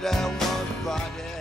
that I want body.